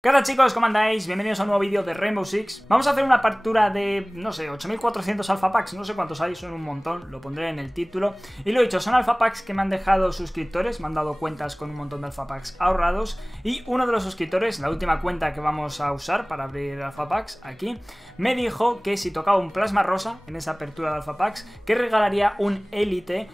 ¿Qué tal chicos? ¿Cómo andáis? Bienvenidos a un nuevo vídeo de Rainbow Six. Vamos a hacer una apertura de, no sé, 8400 alpha packs. No sé cuántos hay, son un montón, lo pondré en el título. Y lo dicho, son alpha packs que me han dejado suscriptores Me han dado cuentas con un montón de alpha packs ahorrados. Y uno de los suscriptores, la última cuenta que vamos a usar para abrir alpha packs aquí Me dijo que si tocaba un plasma rosa en esa apertura de alpha packs Que regalaría un élite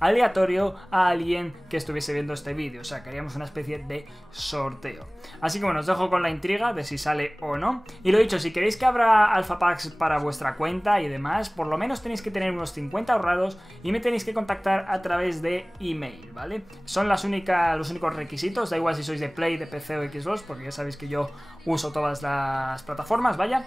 aleatorio a alguien que estuviese viendo este vídeo. O sea, que haríamos una especie de sorteo. Así que bueno, os dejo con la de si sale o no. Y lo dicho, si queréis que abra alpha packs para vuestra cuenta y demás, por lo menos tenéis que tener unos 50 ahorrados y me tenéis que contactar a través de email, ¿vale? Son las únicas, los únicos requisitos, da igual si sois de Play, de PC o Xbox, porque ya sabéis que yo uso todas las plataformas, vaya.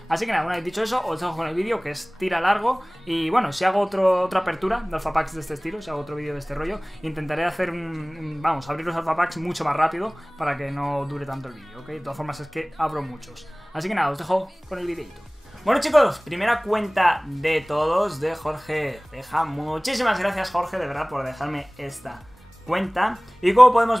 Así que nada, una vez dicho eso, os dejo con el vídeo que es tira largo y bueno, si hago otro, otra apertura de alpha packs de este estilo, si hago otro vídeo de este rollo, intentaré hacer un, vamos, abrir los alpha packs mucho más rápido para que no dure tanto el vídeo, ¿ok? De todas formas que abro muchos. Así que nada, os dejo con el videito. Bueno chicos, primera cuenta de todos de Jorge Deja. Muchísimas gracias Jorge, de verdad, por dejarme esta cuenta. Y como podemos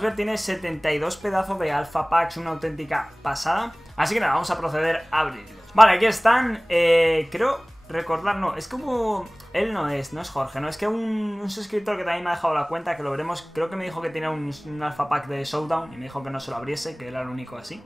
ver, tiene 72 pedazos de alpha packs, una auténtica pasada. Así que nada, vamos a proceder a abrirlos. Vale, aquí están. Eh, creo recordar, no, es como... Él no es, no es Jorge, no, es que un, suscriptor que también me ha dejado la cuenta, que lo veremos, creo que me dijo que tenía un, un alpha pack de Showdown y me dijo que no se lo abriese, que era el único así.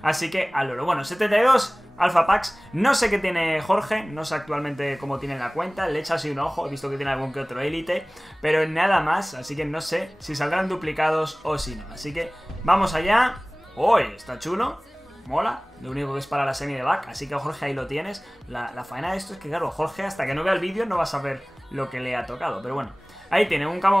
Así que al loro. Bueno, 72 Alpha Packs. No sé qué tiene Jorge, no sé actualmente cómo tiene la cuenta. Le he echado así un ojo, he visto que tiene algún que otro élite. Pero nada más, así que no sé si saldrán duplicados o si no. Así que vamos allá. ¡Uy! está chulo. Mola, lo único que es para la semi de back, así que Jorge ahí lo tienes. La, la faena de esto es que, claro, Jorge hasta que no vea el vídeo no va a saber lo que le ha tocado, pero bueno. Ahí tiene un camo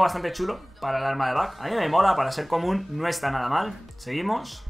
bastante chulo para el arma de back. A mí me mola, para ser común no está nada mal. Seguimos.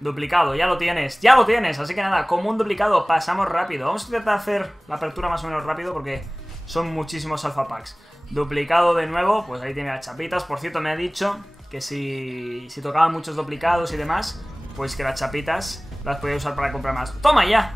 Duplicado, ya lo tienes, ya lo tienes. Así que nada, como un duplicado pasamos rápido. Vamos a intentar hacer la apertura más o menos rápido Porque son muchísimos alpha packs. Duplicado de nuevo, pues ahí tiene las chapitas. Por cierto, me ha dicho que si, si tocaban muchos duplicados y demás Pues que las chapitas las podía usar para comprar más. ¡Toma ya!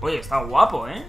Oye, está guapo, ¿eh?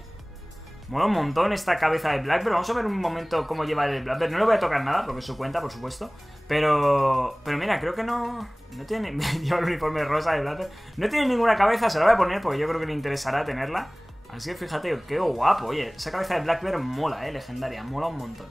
Mola un montón esta cabeza de Blackbird. Vamos a ver un momento cómo lleva el Blackbird. No le voy a tocar nada, porque es su cuenta, por supuesto. Pero pero mira, creo que no... No tiene... lleva el uniforme rosa de Blackbird. No tiene ninguna cabeza, se la voy a poner porque yo creo que le interesará tenerla. Así que fíjate, qué guapo. Oye, esa cabeza de Blackbird mola, eh, legendaria. Mola un montón.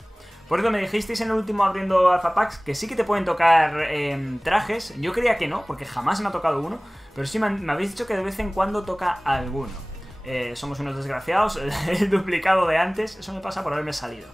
Por eso me dijisteis en el último abriendo Alpha Packs que sí que te pueden tocar em, trajes. Yo creía que no, porque jamás me ha tocado uno. Pero sí me habéis dicho que de vez en cuando toca alguno. Eh, somos unos desgraciados, el duplicado de antes, eso me pasa por haberme salido.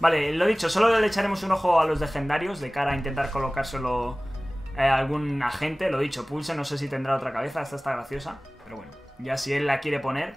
Vale, lo dicho, solo le echaremos un ojo a los legendarios de cara a intentar colocárselo a algún agente. Lo dicho, Pulse, no sé si tendrá otra cabeza, esta está graciosa, pero bueno, ya si él la quiere poner.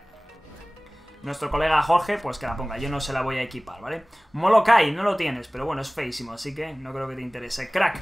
Nuestro colega Jorge, pues que la ponga, yo no se la voy a equipar, ¿vale? Molokai, no lo tienes, pero bueno, es feísimo, así que no creo que te interese. Crack,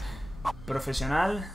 profesional.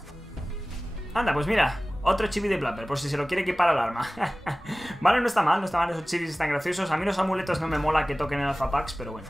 Anda, pues mira, otro chibi de Blapper, por si se lo quiere equipar al arma. vale, no está mal, no está mal, esos chibis están graciosos. A mí los amuletos no me mola que toquen en Alpha Packs, pero bueno.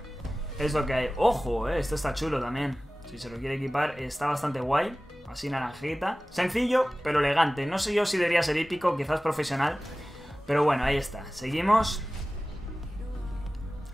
Es lo que hay. ¡Ojo, eh! Esto está chulo también. Si se lo quiere equipar, está bastante guay. Así naranjita. Sencillo, pero elegante. No sé yo si debería ser épico, quizás profesional. Pero bueno, ahí está. Seguimos.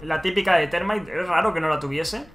La típica de Termite. Es raro que no la tuviese.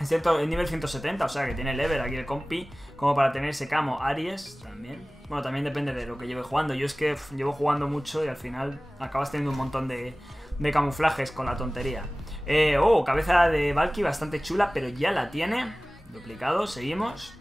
Es cierto, el nivel 170, o sea que tiene level aquí el compi. Como para tener ese camo. Aries también. Bueno, también depende de lo que lleve jugando. Yo es que llevo jugando mucho y al final acabas teniendo un montón de, de camuflajes con la tontería. Eh, oh, cabeza de Valky bastante chula, pero ya la tiene. Duplicado, seguimos.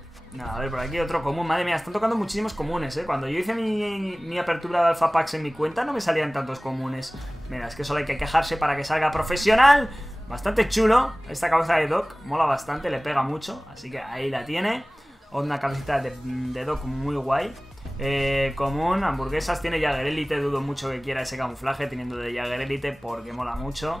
Nada, a ver, por aquí otro común. Madre mía, están tocando muchísimos comunes, ¿eh? Cuando yo hice mi, mi apertura de Alpha Packs en mi cuenta no me salían tantos comunes. Mira, es que solo hay que quejarse para que salga profesional. Bastante chulo. Esta cabeza de Doc mola bastante, le pega mucho. Así que ahí la tiene. Una cabecita de, de Doc muy guay. Eh, común, hamburguesas, tiene Jagger Elite, dudo mucho que quiera ese camuflaje teniendo de Jagger Elite porque mola mucho.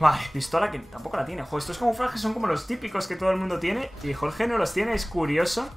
Vale, pistola que tampoco la tiene. Joder, estos camuflajes son como los típicos que todo el mundo tiene y Jorge no los tiene, es curioso.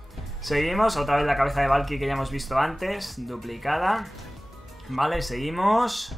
Seguimos, otra vez la cabeza de Valky que ya hemos visto antes, duplicada. Vale, seguimos.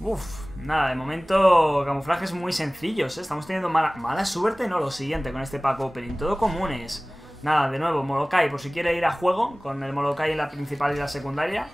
Uf, nada, de momento camuflajes muy sencillos, ¿eh? Estamos teniendo mala, mala suerte, no, lo siguiente con este pack opening, todo comunes. Nada, de nuevo, Molokai, por si quiere ir a juego, con el Molokai en la principal y la secundaria.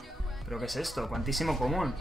¿Pero qué es esto? Cuantísimo común.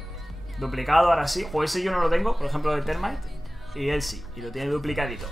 Duplicado, ahora sí. O ese yo no lo tengo, por ejemplo, de Termite. Y él sí, y lo tiene duplicadito.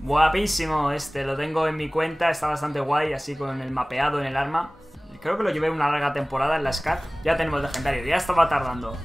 Guapísimo este, lo tengo en mi cuenta, está bastante guay, así con el mapeado en el arma. Creo que lo llevé una larga temporada en la SCAT. Ya tenemos legendario, ya estaba tardando.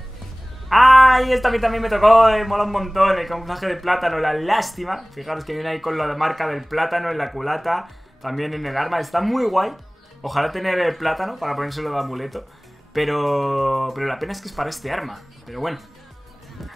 ¡Ay! Esta a mí también me tocó, eh, mola un montón, el camuflaje de plátano, la lástima. Fijaros que viene ahí con la marca del plátano en la culata, también en el arma, está muy guay. Ojalá tener el plátano para ponérselo de amuleto. Pero, pero la pena es que es para este arma. Pero bueno,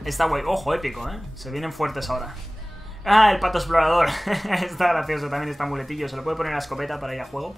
está guay. Ojo, épico, ¿eh? Se vienen fuertes ahora. Ah, el pato explorador. está gracioso también este amuletillo. Se lo puede poner a la escopeta para ir a juego.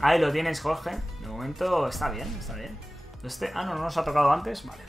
Ahí lo tienes, Jorge. De momento está bien, está bien. Este... Ah, no, no nos ha tocado antes. Vale.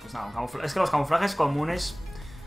Pues nada, es que los camuflajes comunes,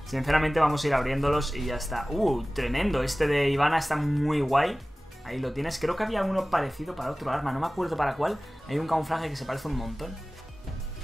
sinceramente vamos a ir abriéndolos y ya está. Uh, tremendo. Este de Ivana está muy guay. Ahí lo tienes. Creo que había uno parecido para otro arma. No me acuerdo para cuál. Hay un camuflaje que se parece un montón.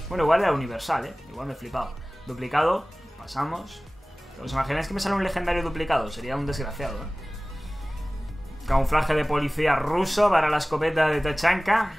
Bueno, igual era universal, ¿eh? Igual me he flipado. Duplicado. Pasamos. ¿Os imagináis que me sale un legendario duplicado? Sería un desgraciado, ¿eh? Camuflaje de policía ruso para la escopeta de Tachanka.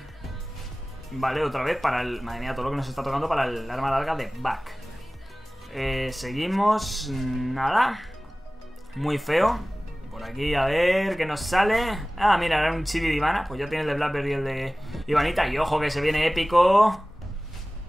Vale, otra vez para el... Madre mía, todo lo que nos está tocando para el arma larga de Back. Eh, seguimos... Nada. Muy feo. Por aquí, a ver, ¿qué nos sale? Ah, mira, era un chibi de Ivana. Pues ya tiene el de Blackberry y el de Ivanita. Y ojo, que se viene épico.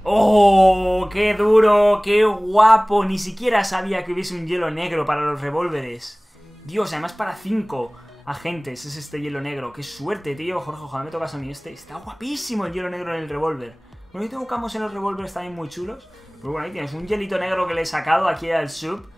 ¡Oh! ¡Qué duro! ¡Qué guapo! Ni siquiera sabía que hubiese un hielo negro para los revólveres. Dios, además para 5 agentes es este hielo negro. ¡Qué suerte, tío! Jorge, ojalá me tocas a mí este. Está guapísimo el hielo negro en el revólver. Bueno, ahí tengo camos en los revólveres también muy chulos. Pero bueno, ahí tienes un hielito negro que le he sacado aquí al sub.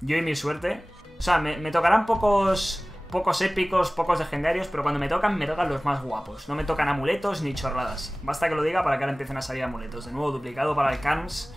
Yo y mi suerte. O sea, me, tocarán pocos pocos épicos, pocos legendarios, pero cuando me tocan, me tocan los más guapos. No me tocan amuletos ni chorradas. Basta que lo diga para que ahora empiecen a salir amuletos. De nuevo, duplicado para el Carms.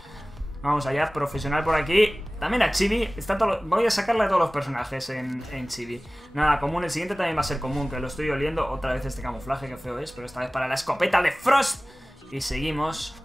Vamos allá, profesional por aquí. También a Chibi. Está todo... Voy a sacarle a todos los personajes en, Chibi. Nada, común. El siguiente también va a ser común, que lo estoy oliendo. Otra vez este camuflaje, que feo es. Pero esta vez para la escopeta de Frost. Y seguimos.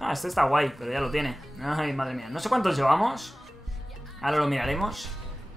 Ah, este está guay, pero ya lo tiene. Ay, madre mía. No sé cuántos llevamos. Ahora lo miraremos.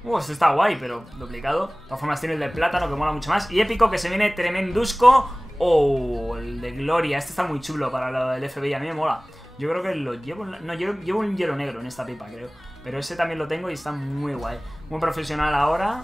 Uh, este está guay, pero duplicado. De todas formas tiene el de plátano que mola mucho más. Y épico que se viene tremendusco. Oh, el de Gloria. Este está muy chulo para el FBI. A mí me mola. Yo creo que lo llevo... No, yo llevo un hielo negro en esta pipa, creo. Pero ese también lo tengo y está muy guay. Muy profesional ahora.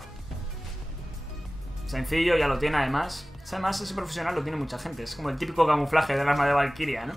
Sencillo, ya lo tiene además. Además, ese profesional lo tiene mucha gente. Es como el típico camuflaje del arma de Valkyria, ¿no?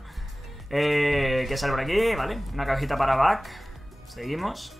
Eh, que sale por aquí, ¿vale? Una cajita para back. Seguimos.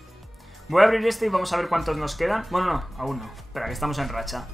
Voy a abrir este y vamos a ver cuántos nos quedan. Bueno, no, aún no. Espera, que estamos en racha.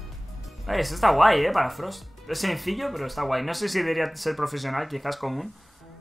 Ay, esto está guay, ¿eh? Para Frost. Es sencillo, pero está guay. No sé si debería ser profesional, quizás común.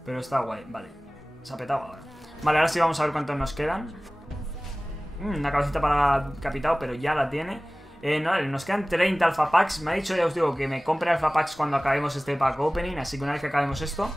Pero está guay, vale. Se ha petado ahora. Vale, ahora sí vamos a ver cuántos nos quedan. Mm, una cabecita para capitado, pero ya la tiene. Eh, no, nos quedan 30 alpha packs. Me ha dicho, ya os digo, que me compre alpha packs cuando acabemos este pack opening. Así que una vez que acabemos esto,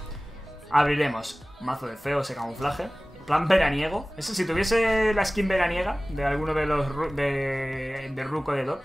abriremos. Mazo de feo ese camuflaje plan veraniego. Eso, si tuviese la skin veraniega de alguno de los de, de Ruko de Doc,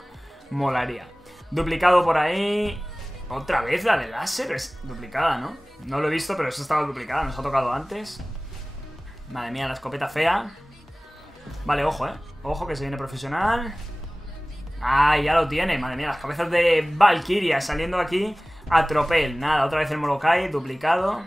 molaría. Duplicado por ahí. Otra vez la de láser. Es duplicada, ¿no? No lo he visto, pero eso estaba duplicada. Nos ha tocado antes. Madre mía, la escopeta fea. Vale, ojo, ¿eh? Ojo que se viene profesional. Ah, ya lo tiene. Madre mía, las cabezas de Valkyria saliendo aquí a tropel. Nada, otra vez el Molokai, duplicado.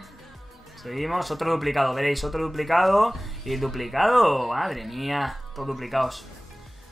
Seguimos, otro duplicado, veréis, otro duplicado Y duplicado, madre mía Todos duplicados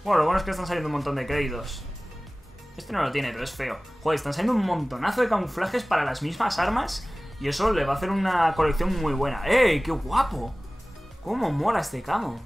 Bueno, lo bueno es que están saliendo un montón de créditos Este no lo tiene, pero es feo Joder, están saliendo un montonazo de camuflajes para las mismas armas Y eso le va a hacer una colección muy buena ¡Ey, qué guapo! ¿Cómo mola este camo?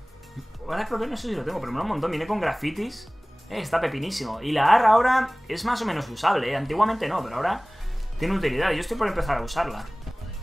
Ahora creo que no sé si lo tengo, pero mola un montón Viene con grafitis eh, está pepinísimo Y la AR ahora es más o menos usable, ¿eh? Antiguamente no, pero ahora tiene utilidad Yo estoy por empezar a usarla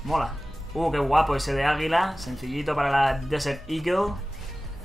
Mola Uh, qué guapo ese de águila. Sencillito para la Desert Eagle.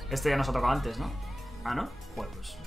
Este ya nos ha tocado antes, ¿no? Ah, ¿no? Pues, pues.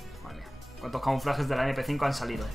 ¿Cuántos camuflajes de la MP5 han salido?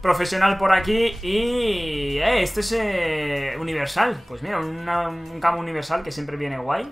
Profesional por aquí y... Eh, este es eh, universal. Pues mira, un camo universal que siempre viene guay.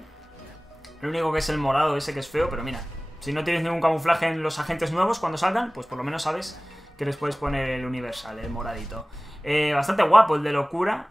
Lo único que es el morado ese que es feo, pero mira. Si no tienes ningún camuflaje en los agentes nuevos cuando salgan, pues por lo menos sabes que les puedes poner el universal, el moradito. Eh, bastante guapo el de locura.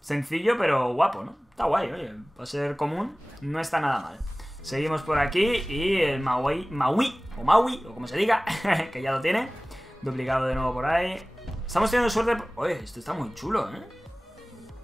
Sencillo, pero guapo, ¿no? Está guay, oye. Va a ser común, no está nada mal. Seguimos por aquí y el Maui, Maui, o Maui, o como se diga, que ya lo tiene. Duplicado de nuevo por ahí. Estamos teniendo suerte... Oye, este está muy chulo, ¿eh?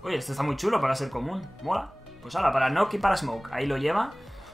Oye, este está muy chulo para ser común. Mola. Pues ahora, para Knock y para Smoke. Ahí lo lleva.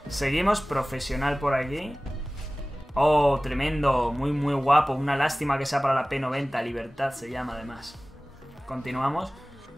Seguimos, profesional por aquí. Oh, tremendo, muy muy guapo. Una lástima que sea para la P90, Libertad se llama además. Continuamos.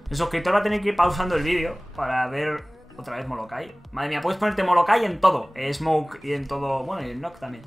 El suscriptor va a tener que ir pausando el vídeo para ver otra vez Molokai. Madre mía, puedes ponerte Molokai en todo. Smoke y en todo... Bueno, y en Nock también.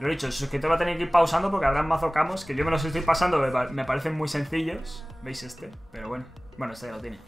Lo he dicho, el suscriptor va a tener que ir pausando porque habrán mazocamos que yo me los estoy pasando, me parecen muy sencillos. ¿Veis este? Pero bueno. Bueno, este ya lo tiene.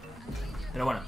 Pero bueno.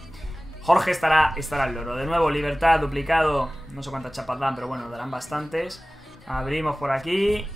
Jorge estará, estará al loro. De nuevo, libertad, duplicado. No sé cuántas chapas dan, pero bueno, darán bastantes. Abrimos por aquí.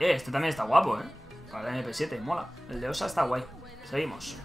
Eh, este también está guapo, ¿eh? Para el MP7, mola. El de Osa está guay. Seguimos.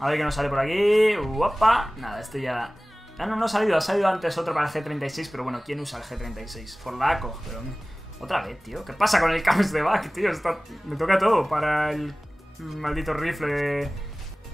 A ver qué nos sale por aquí. Uopa. Nada, este ya... Ah, no, no ha salido. Ha salido antes otro para el G36, pero bueno, ¿quién usa el G36? Por la ACO, pero... Otra vez, tío. ¿Qué pasa con el Cams de back, tío? Me toca todo para el maldito rifle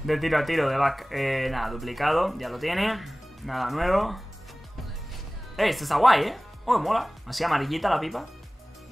de, tiro a tiro de back. Eh, nada, duplicado. Ya lo tiene. Nada nuevo. Eh, este está guay, ¿eh? Oh, mola. Así amarillita la pipa.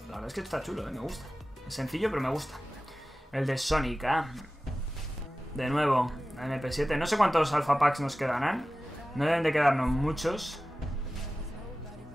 La verdad es que está chulo, ¿eh? Me gusta. Es sencillo, pero me gusta. El de Sonic, ¿eh? De nuevo, MP7. No sé cuántos alpha packs nos quedarán. No deben de quedarnos muchos.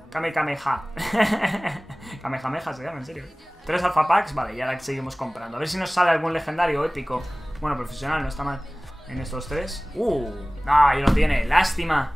Kame Kameha. Kamehameha se llama, en serio. Tres alpha packs, vale, y ahora seguimos comprando. A ver si nos sale algún legendario épico. Bueno, profesional, no está mal. En estos tres. ¡Uh! ¡Ah! Y lo tiene. ¡Lástima!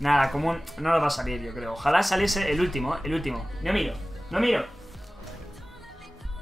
Nada, común. No lo va a salir, yo creo. Ojalá saliese el último, el último. No miro, no miro.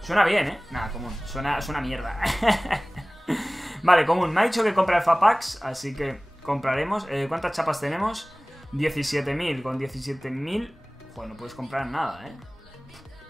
Suena bien, ¿eh? Nada, común. Suena, suena mierda. vale, común. Me ha dicho que compra alpha packs, así que compraremos. Eh, ¿Cuántas chapas tenemos? 17.000. Con 17.000... Pues no puedes comprar nada, ¿eh?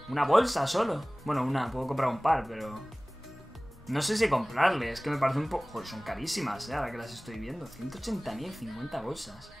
Una bolsa solo. Bueno, una, puedo comprar un par, pero... No sé si comprarle, es que me parece un poco... Joder, son carísimas, ¿eh? Ahora que las estoy viendo. 180.000, 50 bolsas.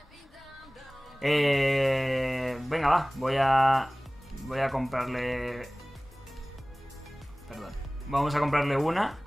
Eh... Venga, va, voy a... Voy a comprarle... Perdón. Vamos a comprarle una.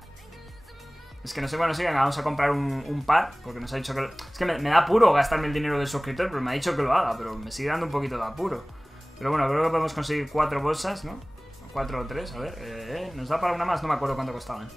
Es que no sé, sí, venga, vamos a comprar un, par, porque nos ha dicho que... Es que me, da apuro gastarme el dinero del suscriptor, pero me ha dicho que lo haga, pero me sigue dando un poquito de apuro. Pero bueno, creo que podemos conseguir cuatro bolsas, ¿no? Cuatro o tres, a ver. Eh, ¿Nos da para una más? No me acuerdo cuánto costaban.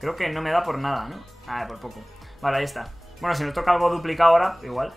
Creo que no me da por nada, ¿no? Ah, por poco. Vale, ahí está. Bueno, si nos toca algo duplicado ahora, igual.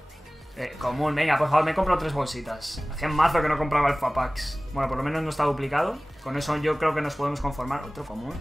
Eh, común, venga, por favor, me compro tres bolsitas. Hacía mazo que no compraba el Packs. Bueno, por lo menos no está duplicado. Con eso yo creo que nos podemos conformar. Otro común.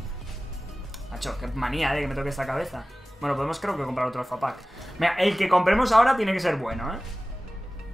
Macho, qué manía, eh, que me toque esta cabeza. Bueno, podemos creo que comprar otro Alpha Pack. Mira, el que compremos ahora tiene que ser bueno, ¿eh?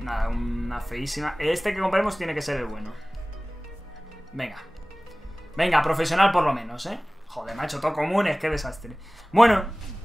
Nada, una feísima. Este que compremos tiene que ser el bueno. Venga. Venga, profesional por lo menos, ¿eh? Joder, macho, todo común, es que desastre. Bueno,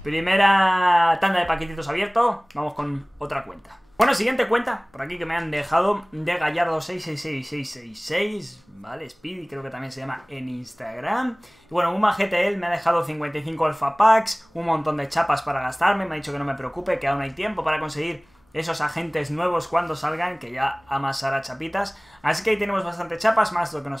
primera tanda de paquetitos abierto. Vamos con otra cuenta. Bueno, siguiente cuenta, por aquí que me han dejado de Gallardo 666666, ¿vale? Speedy creo que también se llama en Instagram. Y bueno, Uma GTL me ha dejado 55 alpha packs, un montón de chapas para gastarme, me ha dicho que no me preocupe, que aún hay tiempo para conseguir esos agentes nuevos cuando salgan, que ya amasará chapitas. Así que ahí tenemos bastante chapas, más lo que nos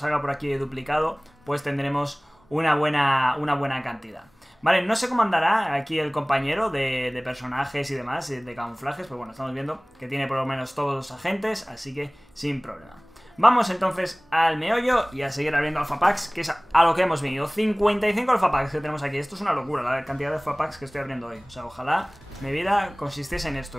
salga por aquí de duplicado, pues tendremos una buena, una buena cantidad. Vale, no sé cómo andará aquí el compañero de, personajes y demás, de camuflajes, pero bueno, estamos viendo que tiene por lo menos todos los agentes, así que sin problema. Vamos entonces al meollo y a seguir abriendo alpha packs, que es a lo que hemos venido. 55 alpha packs que tenemos aquí. Esto es una locura, la cantidad de alpha packs que estoy abriendo hoy. O sea, ojalá mi vida consistiese en esto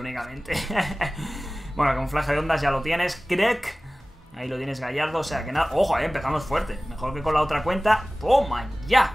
únicamente. bueno, camuflaje de ondas ya lo tienes. Crack. Ahí lo tienes Gallardo, o sea que nada. Ojo, eh, empezamos fuerte. Mejor que con la otra cuenta. ¡Toma ya!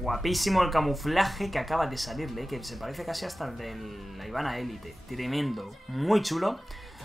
Guapísimo el camuflaje que acaba de salirle, que se parece casi hasta el de la Ivana Elite. Tremendo, muy chulo.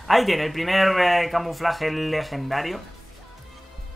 Ahí tiene el primer eh, camuflaje legendario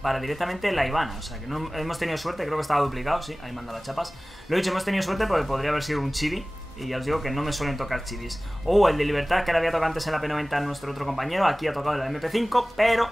para directamente la Ivana. O sea que no hemos tenido suerte, creo que estaba duplicado, sí, ahí manda las chapas. Lo he dicho, hemos tenido suerte porque podría haber sido un chibi. Y ya os digo que no me suelen tocar chibis. Oh, el de libertad que le había tocado antes en la P90 nuestro otro compañero. Aquí ha tocado la MP5, pero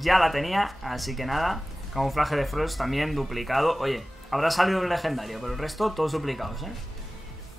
ya la tenía. Así que nada, camuflaje de Frost también duplicado. Oye, Habrá salido un legendario, pero el resto todos duplicados, ¿eh?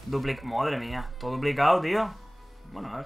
Duplic Madre mía, todo duplicado, tío. Bueno, a ver.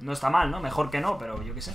No está mal, ¿no? Mejor que no, pero yo qué sé.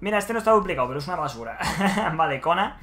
Mira, este no está duplicado, pero es una basura. vale, Kona.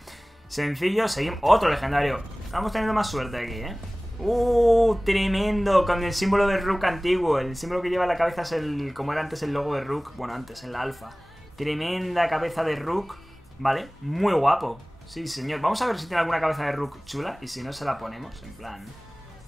Sencillo, seguimos. Otro legendario. Estamos teniendo más suerte aquí, ¿eh? ¡Uh! Tremendo. Con el símbolo de Rook antiguo. El símbolo que lleva la cabeza es el. como era antes el logo de Rook. Bueno, antes, en la alfa. Tremenda cabeza de Rook. ¿Vale? Muy guapo. Sí, señor. Vamos a ver si tiene alguna cabeza de Rook chula y si no se la ponemos, en plan.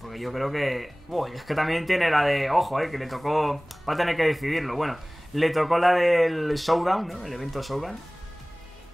Porque yo creo que... Uy, es que también tiene la de... Ojo, eh, que le tocó... Va a tener que decidirlo. Bueno, le tocó la del Showdown, ¿no? El evento Showdown.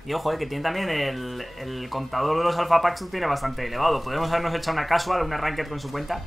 Y ojo, eh, que tiene también el, el contador de los alpha packs tiene bastante elevado. Podemos habernos echado una casual, una ranked con su cuenta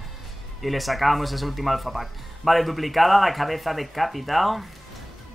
y le sacábamos ese último alpha pack. Vale, duplicada la cabeza decapitado.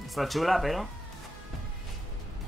Está chula, pero...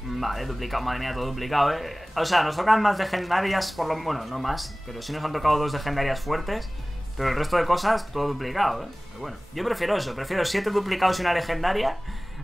Vale, duplicado, madre mía, todo duplicado, eh. O sea, nos tocan más legendarias, por lo bueno, no más, pero sí nos han tocado dos legendarias fuertes. Pero el resto de cosas, todo duplicado, ¿eh? Pero bueno, yo prefiero eso, prefiero siete duplicados y una legendaria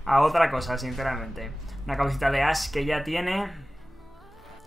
a otra cosa, sinceramente. Una cabecita de Ash que ya tiene.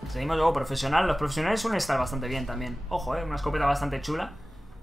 Seguimos luego profesional. Los profesionales suelen estar bastante bien también. Ojo, ¿eh? Una escopeta bastante chula.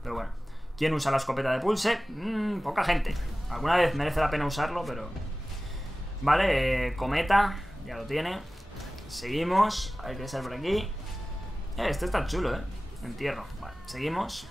Pero bueno. ¿Quién usa la escopeta de pulse? Mmm, poca gente. Alguna vez merece la pena usarlo, pero... Vale, eh, cometa. Ya lo tiene. Seguimos. Hay que ser por aquí. Eh, este está chulo, ¿eh? Entierro. Vale, seguimos.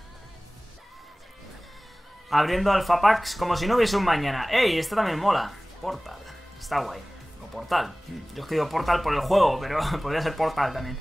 Abriendo alpha packs como si no hubiese un mañana. ¡Ey! Este también mola. Portal. Está guay. O Portal. Yo escribo Portal por el juego, pero podría ser Portal también.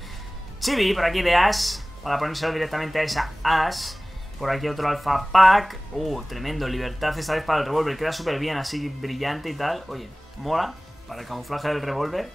Chibi, por aquí de Ash. Para ponérselo directamente a esa Ash. Por aquí otro alpha pack. Uh, tremendo. Libertad esta vez para el revólver. Queda súper bien, así brillante y tal. Oye, mola. Para el camuflaje del revólver.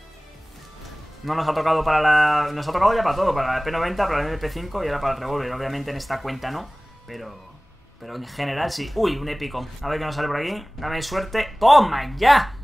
No nos ha tocado para la... Nos ha tocado ya para todo. Para la P90, para la MP5 y ahora para el revólver. Obviamente en esta cuenta no. Pero... Pero en general sí. Uy, un épico. A ver qué nos sale por aquí. Dame suerte. ¡Toma ya!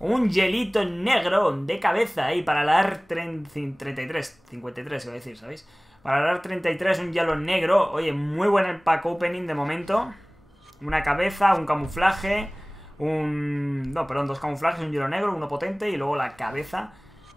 Un hielito negro de cabeza ahí para la AR-33. 53, iba a decir, ¿sabéis? Para la AR-33, un hielo negro. Oye, muy buen el pack opening de momento. Una cabeza, un camuflaje. Un... No, perdón, dos camuflajes, un hielo negro, uno potente y luego la cabeza.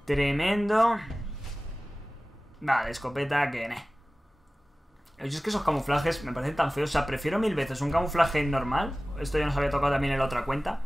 Tremendo. Vale, escopeta que... ne es que esos camuflajes me parecen tan feos. O sea, prefiero mil veces un camuflaje normal. Esto ya nos había tocado también en la otra cuenta.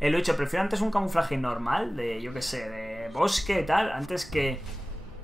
Eh, lo he prefiero antes un camuflaje normal, de yo qué sé, de bosque y tal, antes que...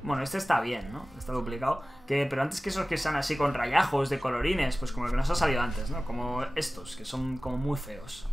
Bueno, este está bien, ¿no? Está duplicado. Que, pero antes que esos que sean así con rayajos de colorines, pues como el que nos ha salido antes, ¿no? Como estos, que son como muy feos.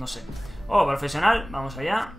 No sé. Oh, profesional, vamos allá.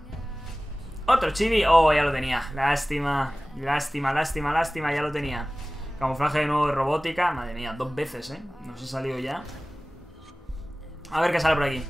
Otro chibi. Oh, ya lo tenía. Lástima, lástima, lástima, lástima, ya lo tenía. Camuflaje de nuevo de robótica. Madre mía, dos veces, ¿eh? Nos ha salido ya. A ver qué sale por aquí.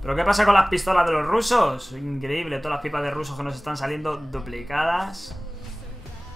¿Pero qué pasa con las pistolas de los rusos? Increíble, todas las pipas de rusos que nos están saliendo duplicadas.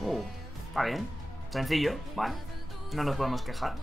Uh, está bien. Sencillo, vale. No nos podemos quejar.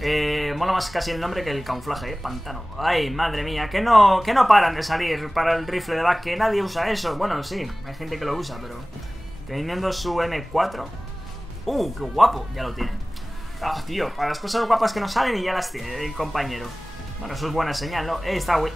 Eh, mola más casi el nombre que el camuflaje, ¿eh? Pantano. Ay, madre mía, que no, que no paran de salir para el rifle de back, que nadie usa eso. Bueno, sí, hay gente que lo usa, pero... Teniendo su M4, ¡Uh, qué guapo! Ya lo tiene. Ah, tío, para las cosas guapas que nos salen y ya las tiene el compañero. Bueno, eso es buena señal, ¿no? Eh, está güey.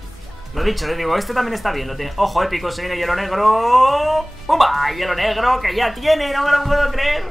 Lo dicho, le digo, este también está bien, lo tiene. ¡Ojo, épico! Se viene hielo negro. ¡Pumba! Hielo negro que ya tiene, no me lo puedo creer.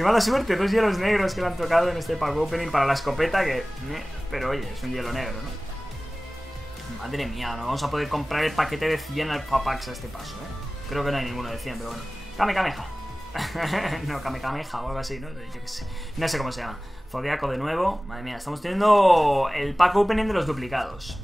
Qué mala suerte, dos hielos negros que le han tocado en este pack opening para la escopeta que... Pero oye, es un hielo negro, ¿no? Madre mía, no vamos a poder comprar el paquete de 100 alfa packs a este paso, ¿eh? Creo que no hay ninguno de 100, pero bueno. Kame Kameha. no, Kamehameha o algo así, ¿no? Yo qué sé. No sé cómo se llama. Zodiaco de nuevo. Madre mía, estamos teniendo el pack opening de los duplicados.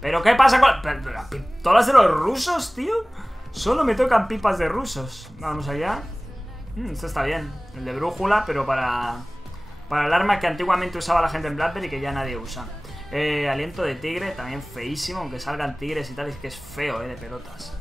¿Pero qué pasa con las pistolas de los rusos, tío? Solo me tocan pipas de rusos. Vamos allá. Mm, esto está bien. El de brújula, pero para... Para el arma que antiguamente usaba la gente en Blackberry y que ya nadie usa. Eh, aliento de tigre, también feísimo, aunque salgan tigres y tal, es que es feo, eh, de pelotas.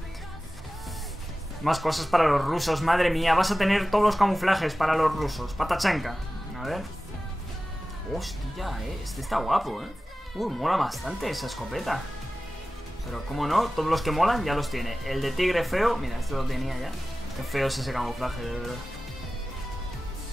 Más cosas para los rusos, madre mía. Vas a tener todos los camuflajes para los rusos. Patachenka. A ver. Hostia, eh. Este está guapo, eh. Uy, mola bastante esa escopeta. Pero, como no? Todos los que molan ya los tiene. El de tigre feo. Mira, este lo tenía ya. Qué feo es ese camuflaje, de verdad.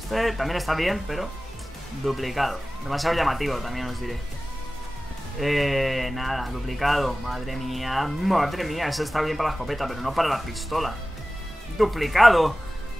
Este también está bien, pero duplicado. Demasiado llamativo, también os diré. Eh, nada, duplicado. Madre mía, madre mía. Ese está bien para la escopeta, pero no para la pistola. Duplicado.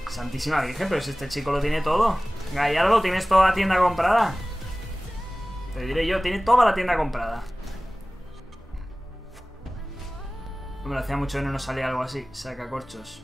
Santísima Virgen, pero si este chico lo tiene todo. Gallardo, ¿tienes toda la tienda comprada? Te diré yo, tiene toda la tienda comprada. Lo hacía mucho que no nos salía algo así. Sacacorchos.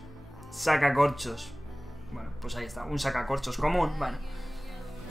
Sacacorchos. Bueno, pues ahí está. Un sacacorchos común. Bueno.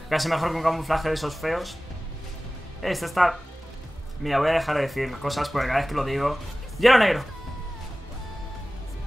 Casi mejor que un camuflaje de esos feos. Este está... Mira, voy a dejar de decir cosas porque cada vez que lo digo... ¡Hielo negro!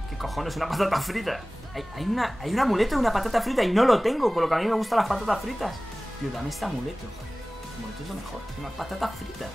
¿Qué cojones? Una patata frita. Hay, una, hay un amuleto de una patata frita y no lo tengo, con lo que a mí me gustan las patatas fritas. Tío, dame este amuleto. El amuleto es lo mejor. Una patata frita.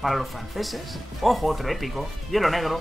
Para los franceses. Ojo, otro épico. Hielo negro.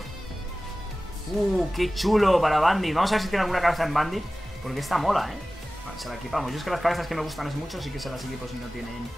Uh, qué chulo para Bandit. Vamos a ver si tiene alguna cabeza en Bandit. Porque esta mola, ¿eh? Vale, se la equipamos. Yo es que las cabezas que me gustan es mucho, sí que se las equipo si no tienen...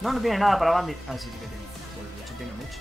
No, no tiene nada para Bandit. Ah, sí, sí que tiene. Pues de hecho tiene mucho.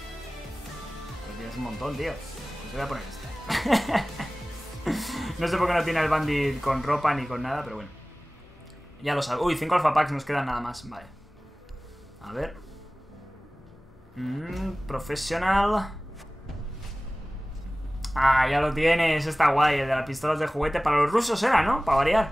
Pues tienes un montón, tío. Pues voy a poner esta. no sé por qué no tiene el Bandit con ropa ni con nada, pero bueno. Ya lo sabes. Uy, 5 alpha packs nos quedan nada más. Vale. A ver. Mm, profesional. Ah, ya lo tienes. Está guay. El de las pistolas de juguete. Para los rusos era, ¿no? Para variar.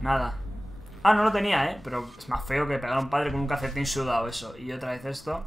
Nada. Ah, no lo tenía, ¿eh? Pero es más feo que pegar a un padre con un calcetín sudado, eso. Y otra vez esto.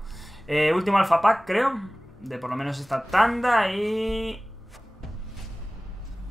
Eh, último alpha pack, creo. De por lo menos esta tanda y...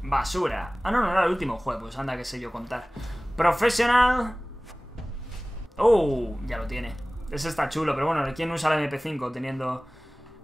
Basura. Ah, no, no era el último. Joder, pues anda que sé yo contar. Professional. Oh, ya lo tiene. Ese está chulo, pero bueno, ¿quién usa la MP5 teniendo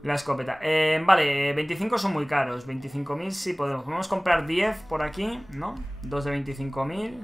la escopeta? Eh, vale, 25 son muy caros. 25.000 sí podemos. Podemos comprar 10 por aquí, ¿no? Dos de 25.000.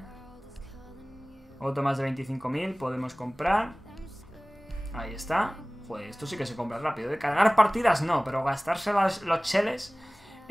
Otro más de 25.000 podemos comprar. Ahí está. Pues esto sí que se compra rápido. De cargar partidas no, pero gastarse los cheles...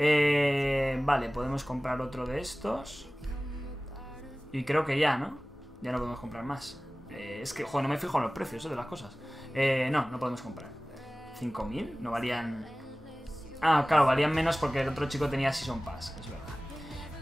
Eh, vale, podemos comprar otro de estos. Y creo que ya, ¿no? Ya no podemos comprar más. Eh, es que, joder, no me fijo en los precios eh, de las cosas. Eh, no, no podemos comprar. ¿5.000? No valían... Ah, claro, valían menos porque el otro chico tenía Season Pass, es verdad.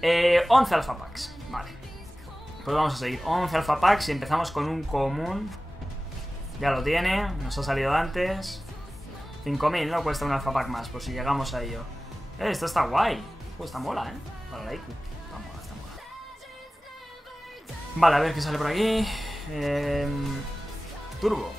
Eh, 11 Alpha Packs, vale. Pues vamos a seguir. 11 Alpha Packs y empezamos con un común. Ya lo tiene, nos ha salido antes. 5.000, ¿no? Cuesta un Alpha Pack más, por si llegamos a ello. Eh, esto está guay. Pues está mola, ¿eh? Para la IQ. Está mola, está mola. Vale, a ver qué sale por aquí. Eh, Turbo.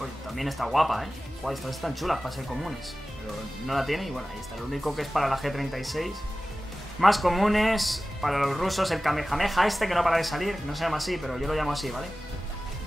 Oye, también está guapa, ¿eh? Guay, estas están chulas para ser comunes. Pero no la tiene y bueno, ahí está. Lo único que es para la G36. Más comunes, para los rusos, el Kamehameha este que no para de salir. No se llama así, pero yo lo llamo así, ¿vale?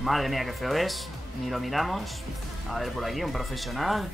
Madre mía, qué feo es. Ni lo miramos. A ver, por aquí, un profesional.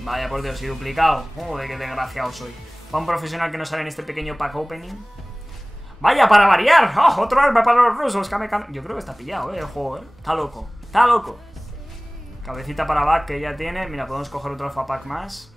Vaya, por Dios, y duplicado. Joder, qué desgraciado soy. Para un profesional que no sale en este pequeño pack opening. ¡Vaya, para variar! ¡Oh, otro arma para los rusos! Yo creo que está pillado, ¿eh? El juego, ¿eh? Está loco. Está loco. Cabecita para back que ya tiene. Mira, podemos coger otro alpha pack más.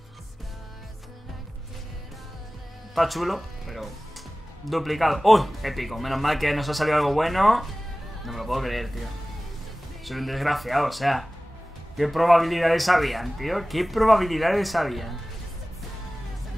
Está chulo, pero... Duplicado. ¡Uy! Épico. Menos mal que nos ha salido algo bueno. No me lo puedo creer, tío. Soy un desgraciado, o sea... ¿Qué probabilidades habían, tío? ¿Qué probabilidades habían?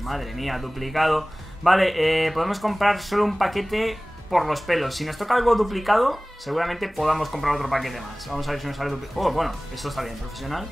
Madre mía, duplicado. Vale, eh, podemos comprar solo un paquete por los pelos. Si nos toca algo duplicado, seguramente podamos comprar otro paquete más. Vamos a ver si nos sale duplicado. Oh, bueno, esto está bien, profesional.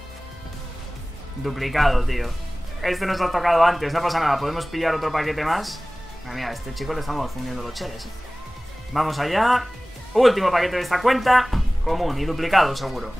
Duplicado, tío. Este nos ha tocado antes, no pasa nada. Podemos pillar otro paquete más. Mira, a este chico le estamos fundiendo los cheles. Eh. Vamos allá. Último paquete de esta cuenta. Común y duplicado, seguro.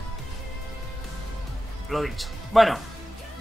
Lo dicho. Bueno,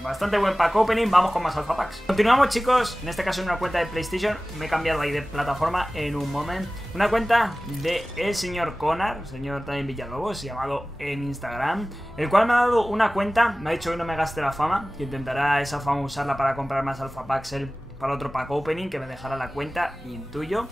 Bastante buen pack opening, vamos con más alpha packs. Continuamos chicos, en este caso en una cuenta de PlayStation, me he cambiado ahí de plataforma en un momento. Una cuenta de el señor Conar, señor también Villalobos, llamado en Instagram, el cual me ha dado una cuenta, me ha dicho que no me gaste la fama, que intentará esa fama usarla para comprar más alpha packs él para otro pack opening, que me dejará la cuenta, intuyo.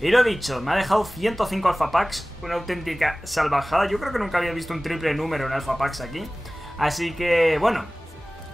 Y lo dicho, me ha dejado 105 alpha packs, una auténtica salvajada. Yo creo que nunca había visto un triple número en alpha packs aquí. Así que, bueno,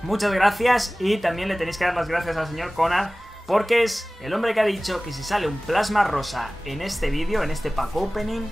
Muchas gracias y también le tenéis que dar las gracias al señor Conar porque es el hombre que ha dicho que si sale un plasma rosa en este vídeo, en este pack opening,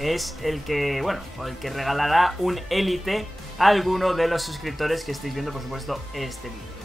es el que, bueno, el que regalará un élite a alguno de los suscriptores que estéis viendo, por supuesto, este vídeo.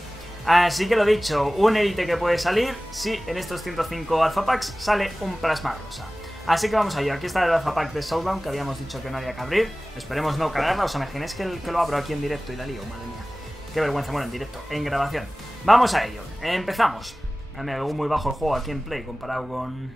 Así que lo dicho, un élite que puede salir si en estos 105 alpha packs sale un plasma rosa. Así que vamos allá, aquí está el alpha pack de Showdown que habíamos dicho que no había que abrir. Esperemos no cagarla, os imagináis que, que lo abro aquí en directo y la lío, madre mía. Qué vergüenza, bueno, en directo, en grabación. Vamos a ello, empezamos. Me veo muy bajo el juego aquí en Play comparado con,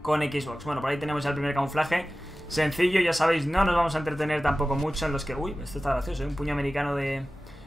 con Xbox. Bueno, por ahí tenemos ya el primer camuflaje. Sencillo, ya sabéis, no nos vamos a entretener tampoco mucho en los que... Uy, esto está gracioso, ¿eh? un puño americano de,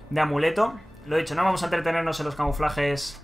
de amuleto. Lo he dicho, no vamos a entretenernos en los camuflajes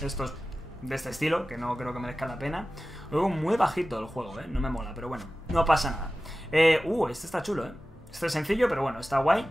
estos de este estilo, que no creo que merezca la pena. Luego muy bajito el juego, ¿eh? No me mola, pero bueno, no pasa nada. Eh, uh, este está chulo, ¿eh? Este es sencillo, pero bueno, está guay.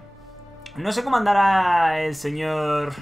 No sé cómo andará el señor...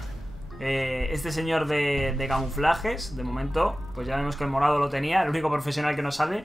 Eh, este señor de, camuflajes, de momento, pues ya vemos que el morado lo tenía, el único profesional que nos sale,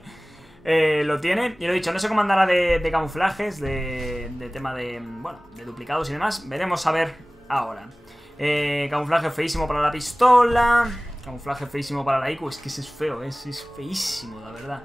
eh, lo tiene. Y lo he dicho, no sé cómo andará de, camuflajes, de, tema de, bueno, de duplicados y demás. Veremos a ver ahora. Eh, camuflaje feísimo para la pistola. Camuflaje feísimo para la IQ. Es que ese es feo, ¿eh? es feísimo, la verdad.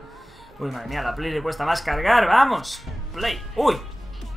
Uy, madre mía, la Play le cuesta más cargar. ¡Vamos! Play. ¡Uy!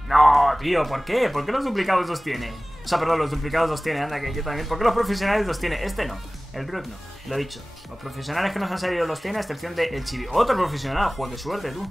No, tío, ¿por qué? ¿Por qué los duplicados los tiene? O sea, perdón, los duplicados los tiene, anda, que yo también. ¿Por qué los profesionales los tiene? Este no, el Brook no, lo he dicho. Los profesionales que nos han salido los tiene, a excepción de el Chibi. Otro profesional, juego de suerte, tú.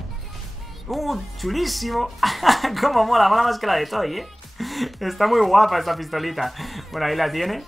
¡Uh, chulísimo! ¡Cómo mola! Mola más que la de Toy, ¿eh? Está muy guapa esta pistolita. Bueno, ahí la tiene.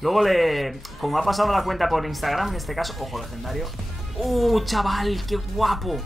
Luego le... Como ha pasado la cuenta por Instagram, en este caso... Ojo, legendario. ¡Uh, chaval! ¡Qué guapo!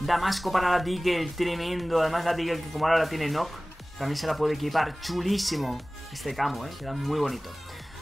Damasco para la Deagle, tremendo. Además la Deagle que como ahora la tiene Nock, también se la puede equipar. Chulísimo este camo, ¿eh? Queda muy bonito.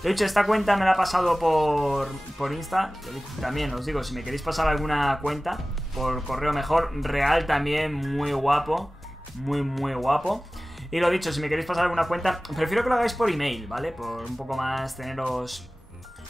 De hecho, esta cuenta me la ha pasado por, por Insta. También os digo, si me queréis pasar alguna cuenta por correo mejor, real también, muy guapo. Muy, muy guapo. Y lo dicho, si me queréis pasar alguna cuenta, prefiero que lo hagáis por email, ¿vale? Por un poco más teneros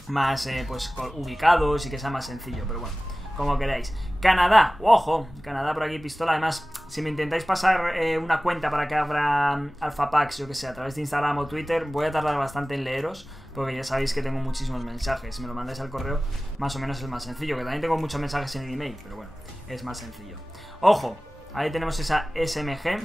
más, eh, pues, ubicados y que sea más sencillo, pero bueno, como queráis. Canadá, ojo, Canadá por aquí pistola. Además, si me intentáis pasar eh, una cuenta para que abra mm, Alpha Packs, yo que sé, a través de Instagram o Twitter, voy a tardar bastante en leeros, porque ya sabéis que tengo muchísimos mensajes. Si me lo mandáis al correo, más o menos es más sencillo, que también tengo muchos mensajes en el email, pero bueno, es más sencillo. Ojo, ahí tenemos esa SMG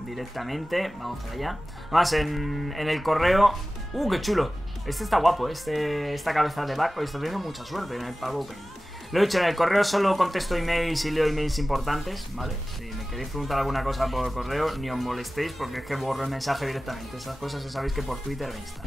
directamente, vamos para allá. Más en, en el correo, ¡uh, qué chulo! Este está guapo, este, esta cabeza de Baco, está teniendo mucha suerte en el Pago Open. Lo he dicho, en el correo solo contesto emails y leo emails importantes, ¿vale? Si me queréis preguntar alguna cosa por correo, ni os molestéis porque es que borro el mensaje directamente. Esas cosas ya sabéis que por Twitter me Insta.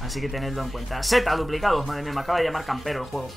Así que tenedlo en cuenta. Z, duplicados, madre mía, me acaba de llamar campero el juego.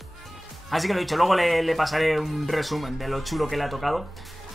Así que lo he dicho, luego le, pasaré un resumen de lo chulo que le ha tocado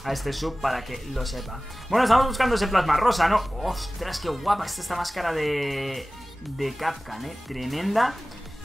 a este sub para que lo sepa. Bueno, estamos buscando ese plasma rosa, ¿no? ¡Ostras, qué guapa! Esta esta máscara de, de Capcan, ¿eh? Tremenda.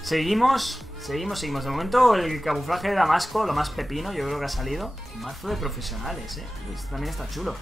Seguimos, seguimos, seguimos. De momento el camuflaje de Damasco, lo más pepino, yo creo que ha salido. Mazo de profesionales, eh. Este también está chulo.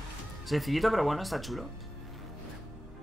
Sencillito, pero bueno, está chulo.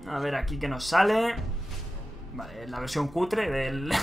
A ver aquí que nos sale. Vale, la versión cutre del,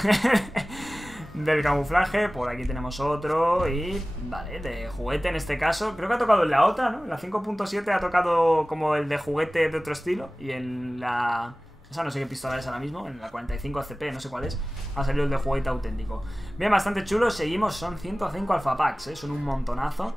del camuflaje. Por aquí tenemos otro y... Vale, de juguete en este caso. Creo que ha tocado en la otra, ¿no? En la 5.7 ha tocado como el de juguete de otro estilo. Y en la esa no sé qué pistola es ahora mismo, en la 45 ACP, no sé cuál es. Ha salido el de juguete auténtico. Bien, bastante chulo. Seguimos, son 105 alfa packs, ¿eh? Son un montonazo.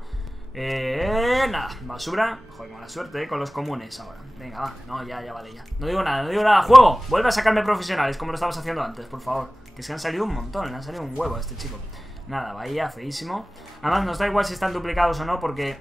Eh, nada, basura. Joder, mala suerte, ¿eh? Con los comunes ahora. Venga, va. No, ya, ya, vale, ya. No digo nada, no digo nada. ¡Juego! Vuelve a sacarme profesionales, como lo estabas haciendo antes, por favor. Que se han salido un montón, le han salido un huevo a este chico. Nada, vaya, feísimo. Además, nos da igual si están duplicados o no, porque...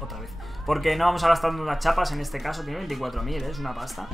Otra vez. Porque no vamos a gastar unas chapas en este caso. Tiene 24.000, ¿eh? es una pasta.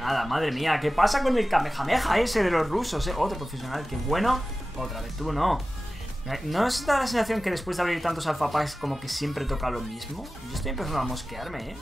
Nada, madre mía. ¿Qué pasa con el Kamehameha ese de los rusos, eh? Otro profesional, qué bueno. Otra vez tú, no. ¿No os da la sensación que después de abrir tantos alfa packs como que siempre toca lo mismo? Yo estoy empezando a mosquearme, ¿eh?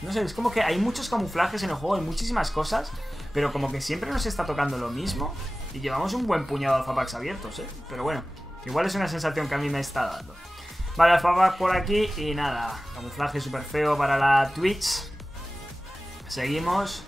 No sé, es como que hay muchos camuflajes en el juego, hay muchísimas cosas, pero como que siempre nos está tocando lo mismo y llevamos un buen puñado de alfa packs abiertos, ¿eh? Pero bueno, igual es una sensación que a mí me está dando. Vale, alfa pack por aquí y nada, camuflaje súper feo para la Twitch. Seguimos.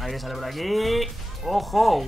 Ahí que sale por aquí. ¡Ojo!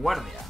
guardia.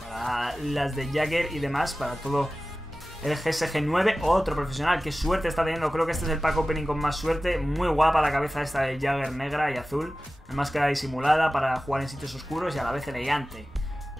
Para las de Jagger y demás, para todo el GSG9. Otro profesional. ¡Qué suerte está teniendo! Creo que este es el pack opening con más suerte. Muy guapa la cabeza esta de Jagger negra y azul. Máscara disimulada para jugar en sitios oscuros y a la vez elegante.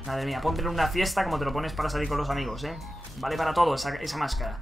Madre mía, ponte una fiesta como te lo pones para salir con los amigos, ¿eh? Vale para todo esa, esa máscara.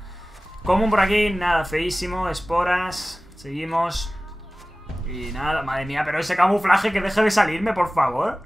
Común por aquí, nada, feísimo. Esporas. Seguimos. Y nada, madre mía, pero ese camuflaje que deje de salirme, por favor.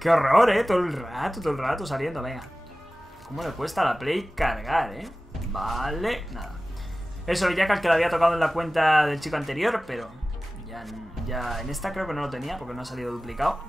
Qué horror, eh, todo el rato, todo el rato saliendo, venga. ¿Cómo le cuesta a la Play cargar, eh? Vale, nada. Eso, ya que le había tocado en la cuenta del chico anterior, pero ya, ya en esta creo que no lo tenía porque no ha salido duplicado.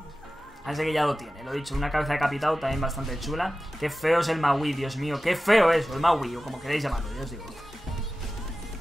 Así que ya lo tiene, lo he dicho, una cabeza de capitado también bastante chula. Qué feo es el Maui, Dios mío, qué feo es, el Maui, o como queréis llamarlo, yo os digo.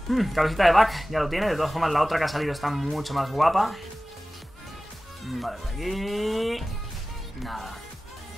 Hmm, cabecita de back, ya lo tiene. De todas formas, la otra que ha salido está mucho más guapa. Hmm, vale, por aquí. Nada.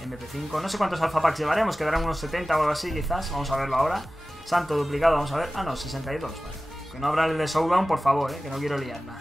MP5. No sé cuántos alfa packs llevaremos. Quedarán unos 70 o algo así, quizás. Vamos a verlo ahora. Santo duplicado, vamos a ver. Ah, no, 62. Vale. Que no habrá el de Showdown, por favor, eh. Que no quiero liarla.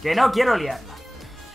Que no quiero liarla.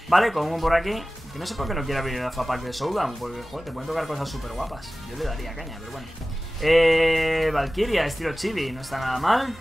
Vale, como por aquí. Que no sé por qué no quiere abrir el alfa pack de Showdown. Porque, joder, te pueden tocar cosas súper guapas. Yo le daría caña, pero bueno. Eh. Valkyria, estilo chibi. No está nada mal.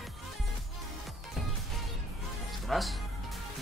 Ostras.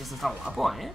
Este está guapo, ¿eh?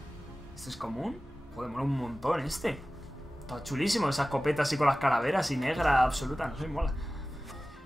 Este es común. Joder, mola un montón este. está chulísimo esa escopeta así con las calaveras y negra absoluta, no sé, mola.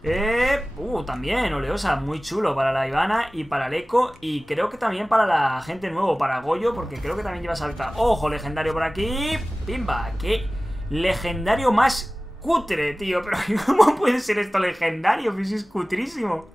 Eh, uh, también, oleosa, muy chulo para la Ivana y para el Eco y creo que también para la gente nuevo, para Goyo, porque creo que también lleva salta. Ojo, legendario por aquí, pimba, qué legendario más cutre, tío, pero ¿cómo puede ser esto legendario? Pues es cutrísimo.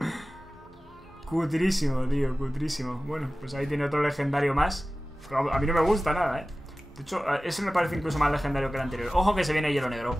Cutrísimo, tío, cutrísimo. Bueno, pues ahí tiene otro legendario más. A mí no me gusta nada, ¿eh? De hecho, ese me parece incluso más legendario que el anterior. Ojo que se viene hielo negro.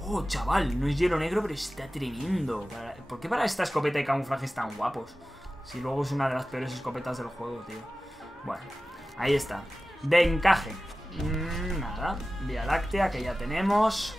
Oh, chaval, no es hielo negro, pero está tremendo. ¿Por qué para esta escopeta y camuflaje están guapos? Si luego es una de las peores escopetas del juego, tío. Bueno, ahí está. De encaje. Mm, nada. Vía láctea, que ya tenemos.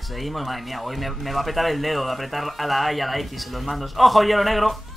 Seguimos, madre mía. Hoy me, va a petar el dedo de apretar a la A y a la X en los mandos. ¡Ojo, hielo negro!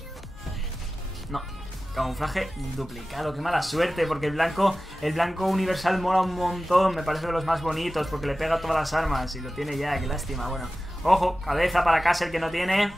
Camuflaje duplicado, qué mala suerte, porque el blanco el blanco universal mola un montón, me parece de los más bonitos, porque le pega todas las armas y lo tiene ya, qué lástima, bueno. Ojo, cabeza para Castle que no tiene,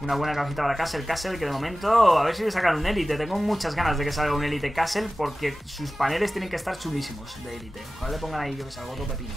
una buena cabecita para Castle, Castle que de momento, a ver si le sacan un élite, tengo muchas ganas de que salga un élite Castle, porque sus paneles tienen que estar chulísimos de élite, ojalá le pongan ahí que salga otro pepino.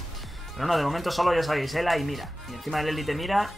Pero no, de momento solo ya sabéis, Ela y mira, y encima del élite mira,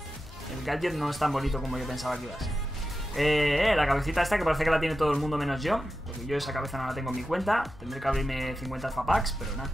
el gadget no es tan bonito como yo pensaba que iba a ser. Eh, la cabecita esta que parece que la tiene todo el mundo menos yo. Porque yo esa cabeza no la tengo en mi cuenta. Tendré que abrirme 50 alfa packs, pero nada.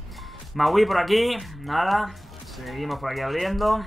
Maui por aquí, nada. Seguimos por aquí abriendo.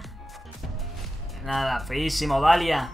Nada, feísimo, Dalia.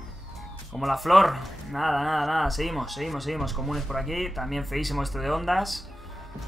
Como la flor. Nada, nada, nada. Seguimos, seguimos, seguimos. Comunes por aquí. También feísimo este de ondas.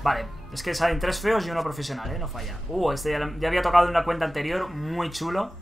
Vale, es que salen tres feos y uno profesional, ¿eh? No falla. Uh, este ya, ya había tocado en una cuenta anterior. Muy chulo.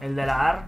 El de la AR.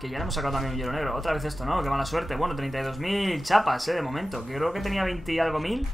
Que ya le hemos sacado también un hielo negro. Otra vez esto, ¿no? Qué mala suerte. Bueno, 32.000 chapas, ¿eh? De momento. Creo que tenía 20 y algo mil.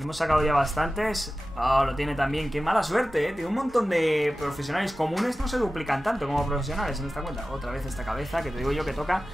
Hemos sacado ya bastantes. Ah, lo tiene también. Qué mala suerte, ¿eh? Tiene un montón de profesionales comunes. No se duplican tanto como profesionales en esta cuenta. Otra vez esta cabeza, que te digo yo que toca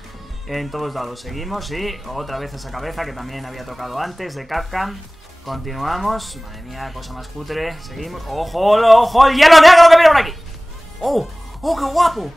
en todos lados. Seguimos, sí. Otra vez esa cabeza que también había tocado antes de Capcom. Continuamos. Madre mía, cosa más cutre. Seguimos. ¡Ojo, ojo! ¡El hielo negro que viene por aquí! ¡Oh! ¡Oh, qué guapo!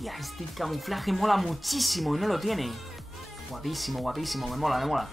Hostia, este camuflaje mola muchísimo y no lo tiene. Guapísimo, guapísimo. Me mola, me mola.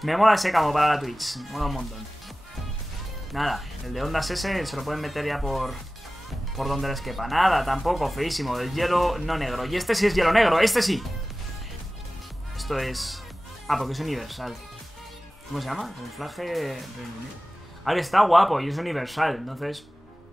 Me mola ese camo para la Twitch. Mola un montón. Nada, el de ondas ese se lo pueden meter ya por... Por donde les quepa. Nada, tampoco, feísimo. El hielo no negro. Y este sí es hielo negro, este sí. Esto es... Ah, porque es universal. ¿Cómo se llama? Camuflaje... Ahora está guapo y es universal. Entonces,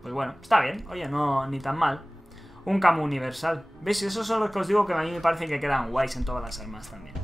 pues bueno, está bien. Oye, no, ni tan mal un camo universal. ¿Veis? Esos son los que os digo que a mí me parecen que quedan guays en todas las armas también.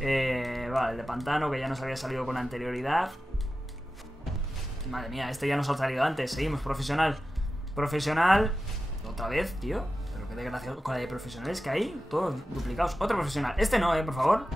Eh, vale, el de pantano que ya nos había salido con anterioridad. Madre mía, este ya nos ha salido antes. Seguimos, profesional. Profesional. Otra vez, tío. Pero qué desgracia con la de profesionales que hay. Todos duplicados. Otro profesional. Este no, eh, por favor.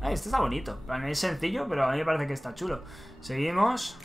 Ah, este está bonito. Es sencillo, pero a mí me parece que está chulo. Seguimos.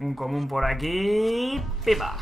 Un común por aquí. ¡Pipa!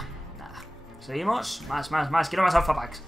Seguimos. Más, más, más. Quiero más alpha packs.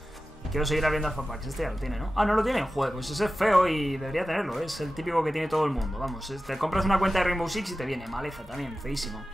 Quiero seguir abriendo alpha packs. Este ya lo tiene, ¿no? Ah, no lo tiene. Joder, pues ese es feo y debería tenerlo. ¿eh? Es el típico que tiene todo el mundo. Vamos, te compras una cuenta de Rainbow Six y te viene. Maleza también, feísimo.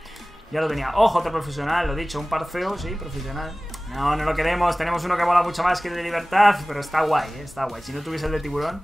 Ya lo tenía. Ojo, otro profesional, lo dicho. Un par feo, sí, profesional. No, no lo queremos. Tenemos uno que mola mucho más que el de libertad. Pero está guay, ¿eh? Está guay. Si no tuviese el de tiburón,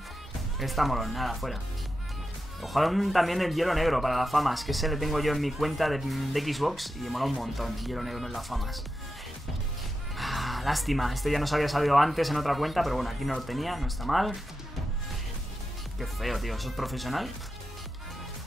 está molón. Nada, fuera. Ojalá también el hielo negro para las famas, que ese le tengo yo en mi cuenta de, Xbox y mola un montón el hielo negro en las famas. Lástima, este ya nos había salido antes en otra cuenta, pero bueno, aquí no lo tenía, no está mal. Qué feo, tío, ¿eso es profesional?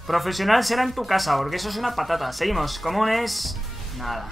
Profesional será en tu casa, porque eso es una patata. Seguimos, comunes, nada.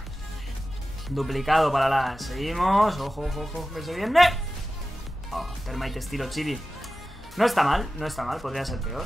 Duplicado para las... Seguimos, ojo, ojo, ojo, que se viene. Oh, termite estilo chili. No está mal, no está mal, podría ser peor.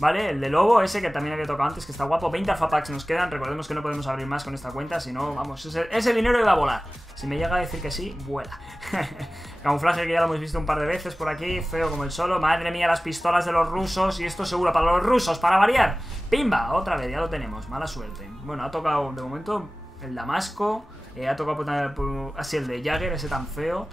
¿Vale? El de lobo, ese que también había tocado antes, que está guapo. 20 alfa packs nos quedan. Recordemos que no podemos abrir más con esta cuenta, si no, vamos, ese, ese, dinero iba a volar. Si me llega a decir que sí, vuela. Camuflaje que ya lo hemos visto un par de veces por aquí, feo como el solo. Madre mía, las pistolas de los rusos. Y esto seguro para los rusos, para variar. ¡Pimba! Otra vez, ya lo tenemos. Mala suerte. Bueno, ha tocado de momento el Damasco. Eh, ha tocado así el de Jagger, ese tan feo.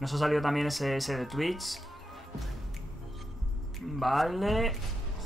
Nos ha salido también ese, ese de Twitch. Vale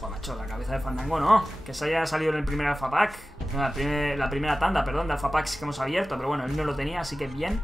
macho, la cabeza de Fandango no. Que se haya salido en el primer alfa pack. La, la primera tanda, perdón, de alfa packs que hemos abierto. Pero bueno, él no lo tenía, así que bien.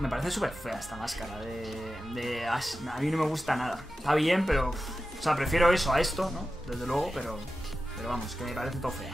me parece súper fea esta máscara de, de Ash. A mí no me gusta nada. Está bien, pero... O sea, prefiero eso a esto, ¿no? Desde luego, pero... Pero vamos, que me parece todo fea.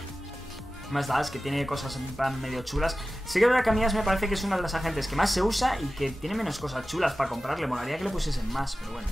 Más das, que tiene cosas medio chulas. Sí que la Camillas me parece que es una de las agentes que más se usa y que tiene menos cosas chulas para comprarle. Molaría que le pusiesen más, pero bueno.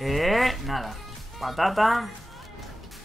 Eh, nada. Patata.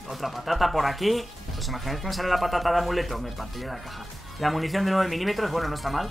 Otra patata por aquí. ¿Os imagináis que me sale la patata de amuleto? Me partiría la caja. La munición de 9 milímetros, bueno, no está mal.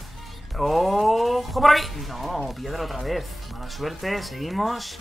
¡Ojo por aquí! No, piedra otra vez. Mala suerte, seguimos.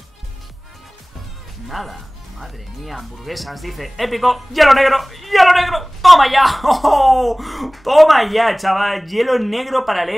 Nada. Madre mía, hamburguesas, dice Épico, hielo negro, hielo negro Toma ya, oh, toma ya, chaval Hielo negro para el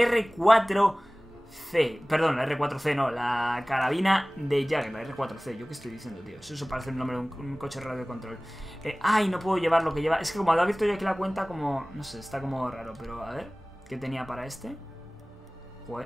R4C Perdón, la R4C no, la carabina de Jagger La R4C, ¿yo qué estoy diciendo, tío? Eso parece el nombre de un, coche radio de control eh, Ay, no puedo llevar lo que lleva Es que como lo he visto yo aquí la cuenta como, no sé, está como raro Pero a ver, ¿qué tenía para este?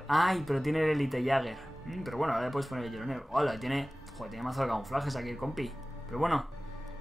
ay, pero tiene el Elite Jagger mm, Pero bueno, ahora le puedes poner el hielo negro Hola, tiene, joder, tiene mazo de camuflajes aquí el compi pero bueno,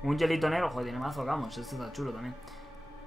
un gelito negro, joder, tiene mazo, vamos, este está chulo también.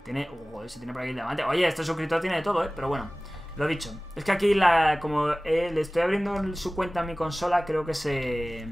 Tiene, joder, si tiene por aquí el diamante. Oye, este suscriptor tiene de todo, ¿eh? Pero bueno, lo dicho. Es que aquí, la, como le estoy abriendo su cuenta a mi consola, creo que se...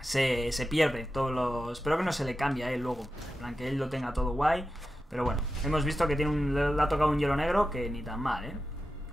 Se, se pierde todos los... Espero que no se le cambie a él luego. En plan, que él lo tenga todo guay. Pero bueno, hemos visto que tiene un, le ha tocado un hielo negro que ni tan mal, ¿eh?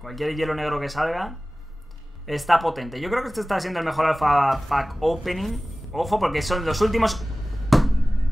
Cualquier hielo negro que salga está potente. Yo creo que este está siendo el mejor alfa pack opening Ojo, porque son los últimos...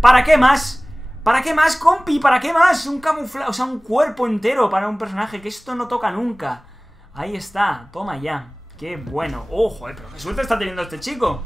¿Para qué más? ¿Para qué más, compi? ¿Para qué más? Un camuflaje, o sea, un cuerpo entero para un personaje, que esto no toca nunca. Ahí está, toma ya. Qué bueno. Ojo, eh, pero qué suerte está teniendo este chico.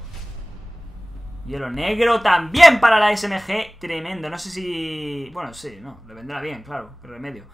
Hielo negro también para la SMG. Tremendo. No sé si... Bueno, sí, no. Le vendrá bien, claro. Remedio.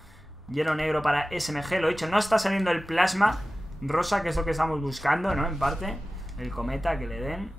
Hielo negro para SMG. Lo he dicho, no está saliendo el plasma rosa, que es lo que estamos buscando, ¿no? En parte. El cometa que le den.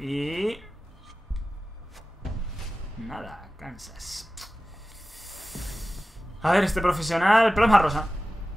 Y... Nada, Kansas. A ver, este profesional... Plasma rosa.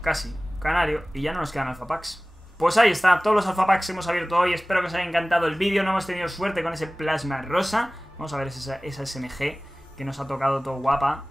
Casi. Canario. Y ya no nos quedan alfapacks. Pues ahí está, todos los alfapacks hemos abierto hoy. Espero que os haya encantado el vídeo. No hemos tenido suerte con ese plasma rosa. Vamos a ver esa, esa SMG que nos ha tocado todo guapa.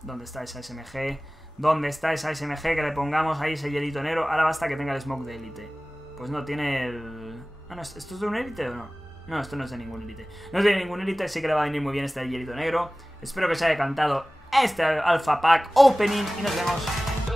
¿Dónde está esa SMG? ¿Dónde está esa SMG que le pongamos ahí ese hielito negro? Ahora basta que tenga el smoke de élite. Pues no, tiene el... Ah, no, ¿esto es de un élite o no? No, esto no es de ningún elite. No es de ningún elite, sí que le va a venir muy bien este hielito negro. Espero que os haya encantado este Alpha Pack Opening y nos vemos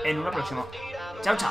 en uno próximo. Chao, chao.